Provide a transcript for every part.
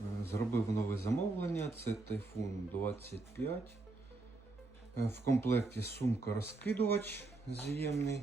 Е, Зробив нове замовлення. Це Typhoon 25. Е, В комплекті сумка розкидувач з'ємний.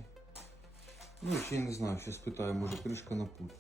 Ну, ще й не знаю, ще спитаю, може кришка на пульт.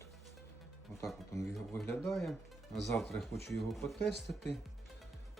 Отак от він виг- виглядає. Завтра я хочу його потестити.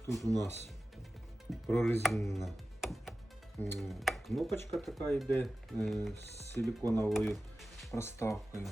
Тут у нас прорезинена кнопочка така йде е, з силиконовою проставкою.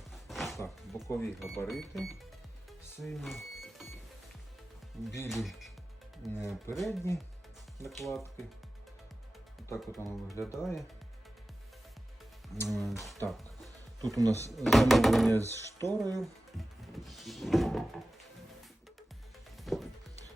Так, бокові габарити сині, білі е, передні накладки. Отак от воно виглядає. Е, Так, тут у нас замовлення з шторою.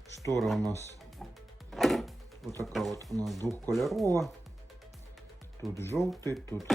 Штора у нас отака от вона двохкольорова. Тут жовтий, тут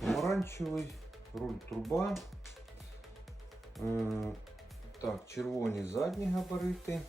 помаранчевий, руль труба. Так, червоні задні габарити.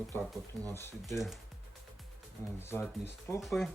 Отак от у нас іде е, задні стопи,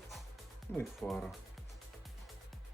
ну і фара.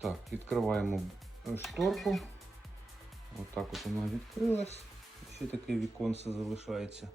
Так, відкриваємо е, шторку. Отак от вона відкрилась. Ще таке віконце залишається.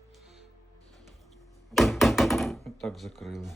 Отак закрили.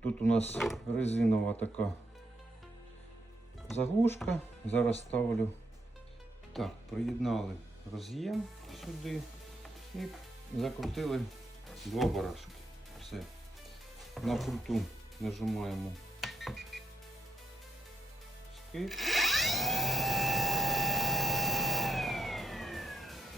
Тут у нас резинова така заглушка. Зараз ставлю. Так, приєднали роз'єм сюди і закрутили два барашки. Все. На пульту нажимаємо скид.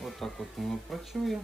Отак от воно працює.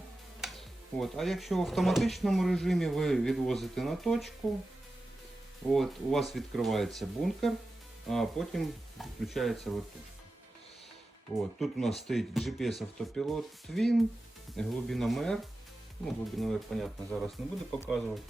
От. А якщо в автоматичному режимі ви відвозите на точку, от, у вас відкривається бункер, а потім включається вертушка. От. Тут у нас стоїть GPS автопілот Twin, глибиномер. Ну, глибиномер, понятно, зараз не буду показувати.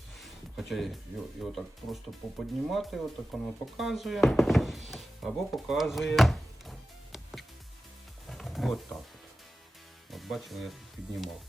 Хоча його, його так просто поподнімати, отак воно показує. Або показує от так. От. От бачили, я тут піднімав.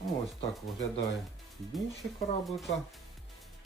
Ну, Ось так виглядає дніще кораблика.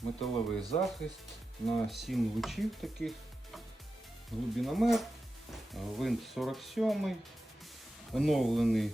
Металевий захист на 7 лучів таких. Глибиномер, винт 47, оновлений,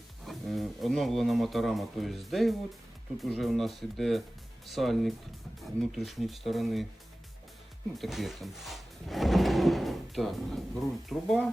е, оновлена моторама, тобто Дейвуд. Тут уже у нас іде сальник внутрішньої сторони. Ну таке там. Так, руль труба.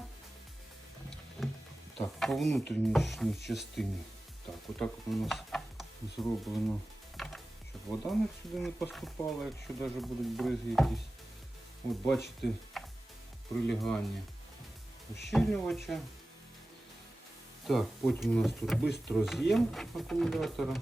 Так, по внутрішній частині. Так, отак от у нас зроблено, щоб вода сюди не поступала, якщо навіть будуть бризги якісь. От бачите прилягання ущільнювача. Так, потім у нас тут бистро з'єм акумулятора.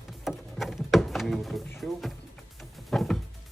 Ми його так щелк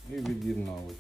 і від'єднали.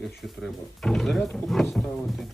Якщо треба зарядку поставити,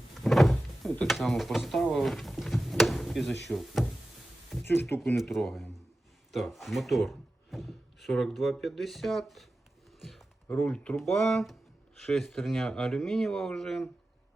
ну так само поставили і защелкнули. Цю штуку не трогаємо. Так, мотор 4250, руль труба, шестерня алюмінієва вже.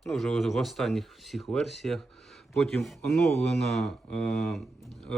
Ну, вже в останніх всіх версіях. Потім оновлена е,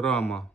рама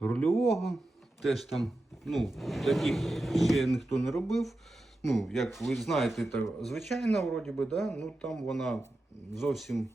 рульового. Теж там, ну, таких ще ніхто не робив. Ну, як ви знаєте, то звичайна вроді би, да? ну там вона зовсім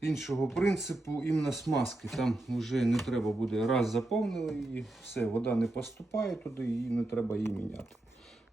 іншого принципу, іменно смазки. Там вже не треба буде раз заповнили її, все, вода не поступає туди і не треба її міняти.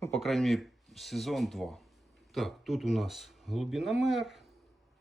Ну, по крайній мірі, сезон 2. Так, тут у нас глибиномер.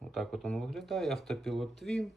Отак от воно виглядає, автопілот Twin.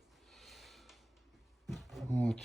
От.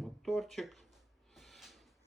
Моторчик.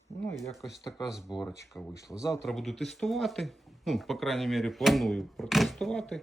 Ну, якось така зборочка вийшла. Завтра буду тестувати. Ну, по крайній мірі, планую протестувати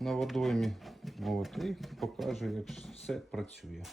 на водоймі. От, і покажу, як все працює.